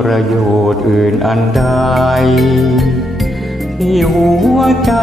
ประโยชน์อื่นอันใดที่หัวใจ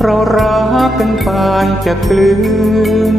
เรารักกันปานจะกลืน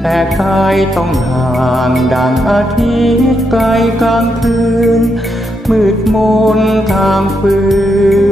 แต่กายต้องห่างดังอาทิตย์ไกลกลางคืน มืดมนทางฝื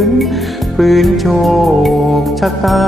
นฝืนโชคชะตา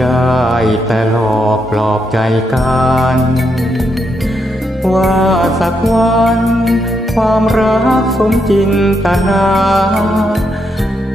ได้แต่หลอกปลอบใจกัน สักวัน ความรักสมจินตนา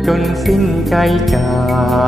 จนสิ้นใจจา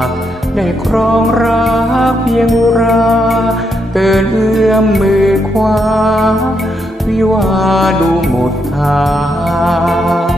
กได้ครองรักเพียงอุราเกินเอื้อมมือขวาวิวาดูหมดทาง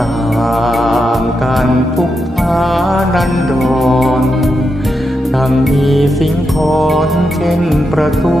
ต่างกันทุกฐานันด รต่งมีสิ่งของเช่นประตู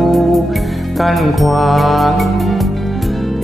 กั้นขวาง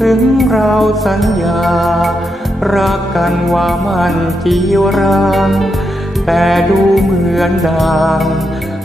ถึงเราสัญญา รักกันว่ามันจีรังแต่ดูเหมือนดัง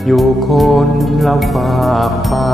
อยู่คนละฝากฟ้า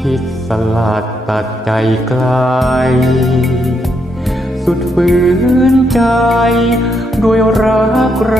คิดสลัดตัดใจไกล สุดฝืนใจ ด้วยรักร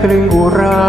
กตรึงอุรา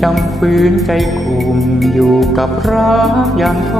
จำฝืนใจคุมอยู่กับรักอย่างท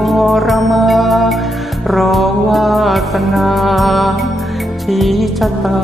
รมารอวาสนาชี้ชะตา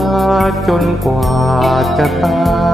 จนกว่าจะตาย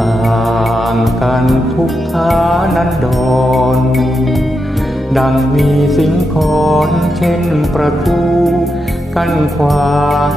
ต่างกันทุกฐานันดรดังมีสิ่งของเช่นประตูกั้นขวาง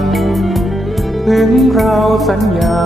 ถึงเราสัญญา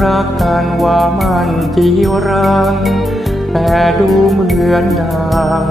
รักกันว่ามันจีรัง แต่ดูเหมือนดัง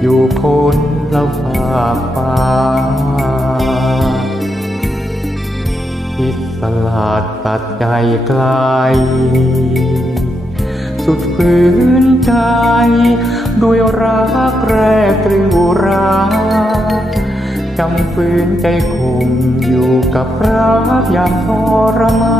อยู่คนละฝากฟ้า สลัดตัดใจไกล สุดฝืนใจ ด้วยรักแรกตรึงอุราจำฝืนใจคงอยู่กับรักอย่างทรมา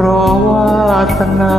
รอวาสนา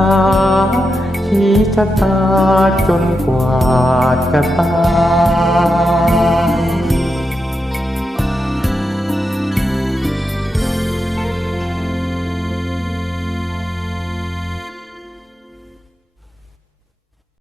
ชี้ชะตาจนกว่าจะตาย